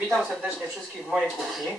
Witam serdecznie wszystkich w mojej kuchni.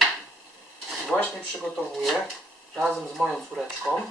Właśnie przygotowuję razem z moją córeczką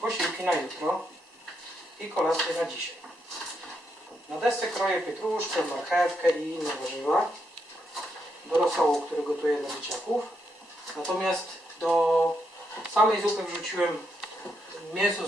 posiłki na jutro i kolację na dzisiaj. Na desce kroję pietruszkę, marchewkę i inne warzywa do rosołu, który gotuję dla dzieciaków. Natomiast do samej zupy wrzuciłem mięso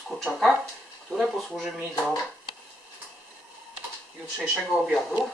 z kurczaka, które posłuży mi do jutrzejszego obiadu.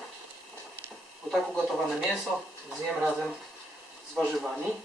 Bo tak ugotowane mięso zjem razem z warzywami.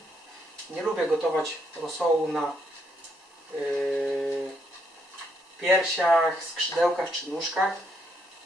Nie lubię gotować rosołu na yy, piersiach, skrzydełkach czy nóżkach.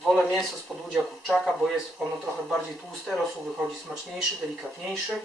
Wolę mięso z podłudzia kurczaka, bo jest ono trochę bardziej tłuste, rosół wychodzi smaczniejszy, delikatniejszy.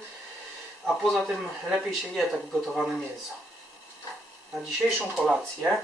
A poza tym lepiej się je tak gotowane mięso. Na dzisiejszą kolację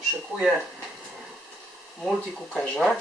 szykuję w multikukerze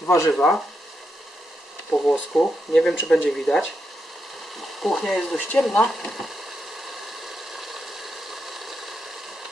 warzywa po włosku. Nie wiem, czy będzie widać. Kuchnia jest dość ciemna.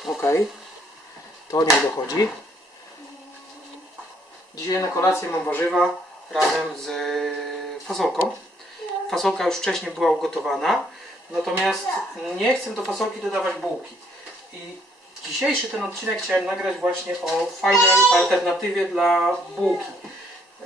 Ok. To nie dochodzi. Dzisiaj na kolację mam warzywa razem z fasolką. Fasolka już wcześniej była ugotowana. Natomiast nie chcę do fasolki dodawać bułki. I dzisiejszy ten odcinek chciałem nagrać właśnie o fajnej alternatywie dla bułki.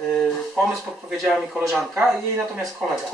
Yy, Pomysł podpowiedziała mi koleżanka, jej natomiast kolega.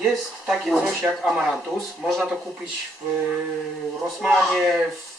Jest takie coś jak amarantus. Można to kupić w Rossmanie, w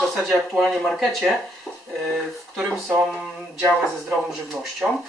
w zasadzie aktualnie markecie, yy, w którym są działy ze zdrową żywnością.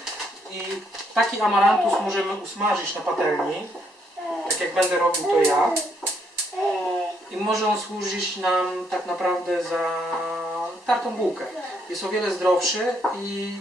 I taki amarantus możemy usmażyć na patelni, tak jak będę robił to ja. I może on służyć nam tak naprawdę za tartą bułkę. Jest o wiele zdrowszy i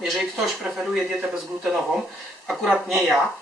jeżeli ktoś preferuje dietę bezglutenową, akurat nie ja,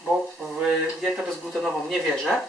bo w dietę bezglutenową nie wierzę,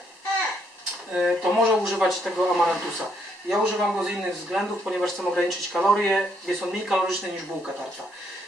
y, to może używać tego amarantusa. Ja używam go z innych względów, ponieważ chcę ograniczyć kalorie. Jest on mniej kaloryczny niż bułka tarta.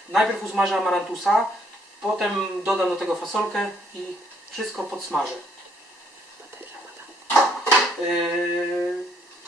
Najpierw usmażę amarantusa, potem dodam do tego fasolkę i wszystko podsmażę. Yy,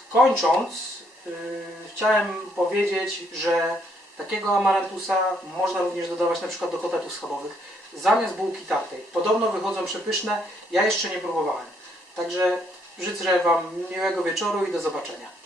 kończąc, yy, chciałem powiedzieć, że takiego amarantusa można również dodawać na przykład do kotletów schabowych zamiast bułki tartej. Podobno wychodzą przepyszne, ja jeszcze nie próbowałem. Także życzę Wam miłego wieczoru i do zobaczenia.